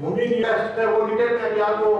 भूमि निवेश है, वो रिटेल में अभी वो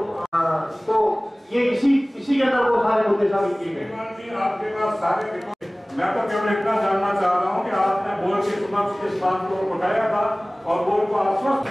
तो ये इसी इसी के अंदर वो सारे मुद्दे सब इसी में आपके पास सारे मैं तो केवल इतना जानना चाह रहा हूँ कि आपने बोर्ड के समक्ष इस बात को उठाया था और बोर्ड को आश्वस्त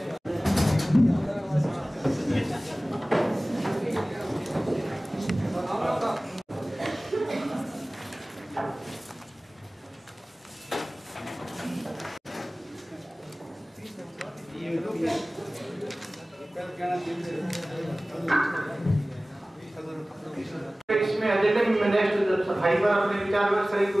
इसमें एजेंडे में नेक्स्ट जब सफ़ाई अपने विचार व्यक्त करेंगे तो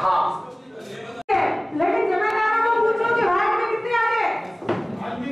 हाँ। लेकिन जमींदारों को पूछो कि वार्ड में कितने आते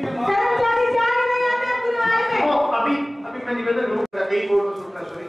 कर्मचारी चार नहीं आते पूरे वार्ड में। तो अभी अभी मैं निवेदन करूँगा एक बोर्ड में सुनना सॉरी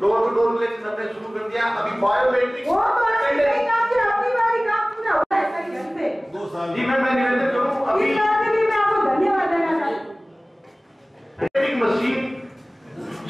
डोर टू डोर हमने शुरू कर दिया अभी बायोमेट्रिक वो तो अपनी नहीं काम से अपनी बारी काम पूरा होता है सही ढंग से दो साल जी मैं मैं निवेदन करूँ अभी इस बात के लिए मैं आपको धन्यवाद देना चाहती हूँ। मशीन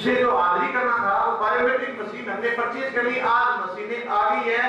से जो हाजिरी करना था बायोमेट्रिक मशीन हमने परचेज कर ली आज मशीनें आ गई है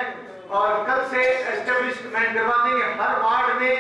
और कल से एस्टेब्लिशमेंट करवा देंगे। हर वार्ड में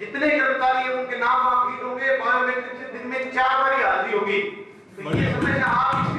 जितने कर्मचारी हैं उनके नाम फ़ीड होंगे। बायोमेट्रिक से दिन में चार बार हाजिरी होगी। तो ये समझना आप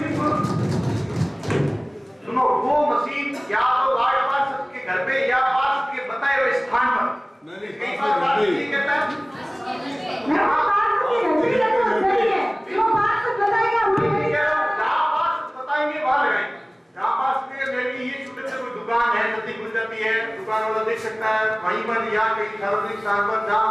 दुकान है नदी खुल जाती है। दुकान वाला देख सकता है वहीं पर या कहीं सार्वजनिक स्थान पर जहाँ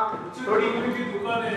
थोड़ी दुकान है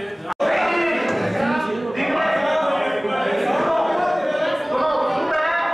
सुनो सुन रहे हैं?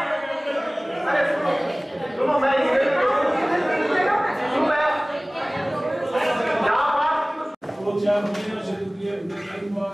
अरे सुनो सुनो मैं ये सुन रहे हैं? जहाँ से दुनिया में कई बार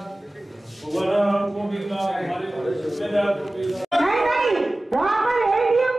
वगैरह को मिला हमारे रिश्तेदार को मिला नहीं नहीं वहाँ पर एटीएम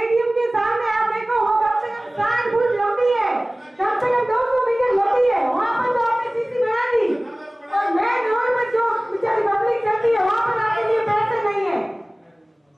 एटीएम के सामने आप देखो वो कम से कम साठ फुट लंबी है। कम से कम 200 मीटर लंबी है। वहाँ पर तो आपने सीसी बना दी। और मेन रोड पर जो बेचारी पब्लिक चलती है वहाँ पर आपके लिए पैसे नहीं है।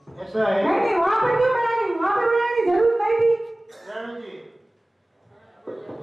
ऐसा है। नहीं नहीं वहाँ पर क्यों बनानी? वहाँ पर बनाने ज़रूरत नहीं थी। राणू जी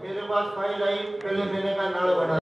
मेरे पास फ़ाइल आई पहले मैंने कहा नाड़ बना।